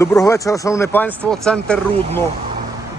Доброго вечора, шановне панство, центр Рудно.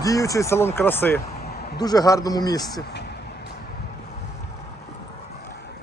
Діючий салон краси. В дуже гарному місці.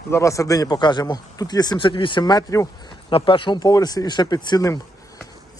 Зараз середині покажемо. Тут є 78 метрів на першому поверсі і ще під цілим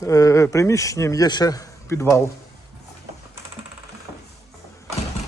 е, приміщенням є ще підвал.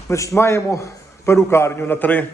Значить, маємо перукарню на три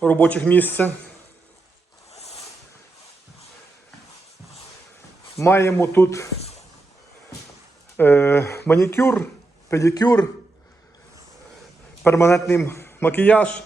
робочих місця. Маємо тут манікюр, педикюр, перманентний макіяж.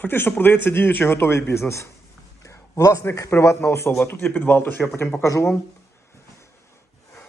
Фактично продається діючий готовий бізнес. Власник приватна особа. Тут є підвал, то що я потім покажу вам.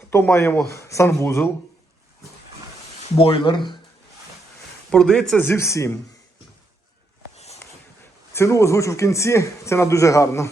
То маємо санвузол, бойлер. Продається зі всім. Ціну озвучу в кінці, ціна дуже гарна.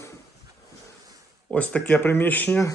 Ось таке приміщення.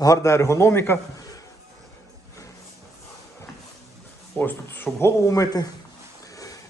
Гарна ергономіка. Ось тут, щоб голову мити.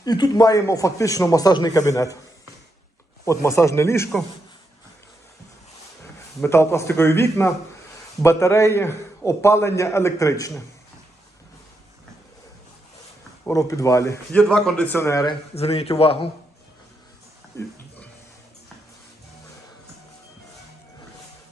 І тут маємо фактично масажний кабінет. От масажне ліжко, металопластикові вікна, батареї, опалення електричне. Воно в підвалі. Є два кондиціонери, зверніть увагу.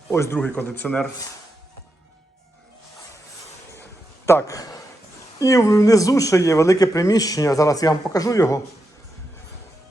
Ось другий кондиціонер. Так. І внизу ще є велике приміщення. Зараз я вам покажу його.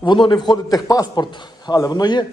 Воно не входить в техпаспорт, але воно є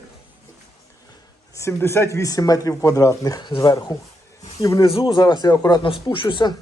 78 метрів квадратних зверху. І внизу, зараз я акуратно спущуся.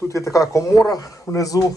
Тут є така комора внизу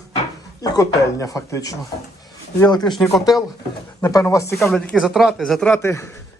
і котельня фактично. Є електричний котел. Напевно, вас цікавлять які затрати. Затрати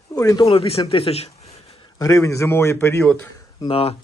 орієнтовно 8 тисяч гривень зимовий період на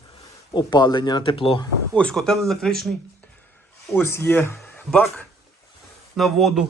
опалення, на тепло. Ось котел електричний. Ось є бак на воду.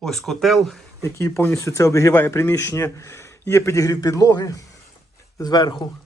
Ось котел, який повністю це обігріває приміщення. Є підігрів підлоги зверху.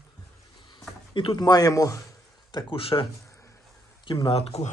І тут маємо таку ще кімнатку.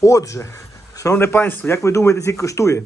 Отже, шановне панство, як ви думаєте, скільки коштує?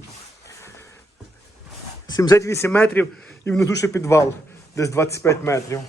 78 метрів і внизу підвал, десь 25 метрів.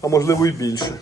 А можливо і більше.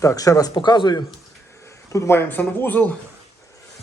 Так, ще раз показую. Тут маємо санвузол,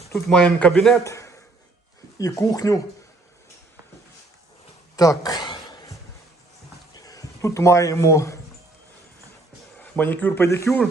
тут маємо кабінет і кухню. Так. Тут маємо манікюр-педикюр,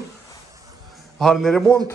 гарний ремонт.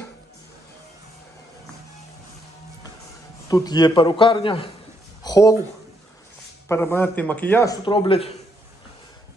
Тут є перукарня, хол, перманентний макіяж тут роблять.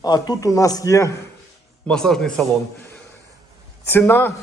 А тут у нас є масажний салон. Ціна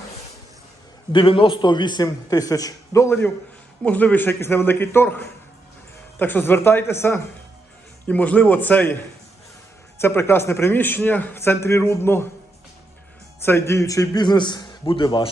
98 тисяч доларів. Можливо, ще якийсь невеликий торг. Так що звертайтеся. І, можливо, цей, це прекрасне приміщення в центрі Рудно, цей діючий бізнес буде ваш.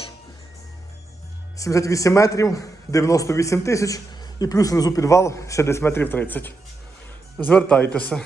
78 метрів, 98 тисяч і плюс внизу підвал ще десь метрів 30. Звертайтеся.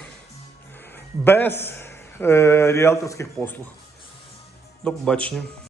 Без е, ріалторських послуг. До побачення.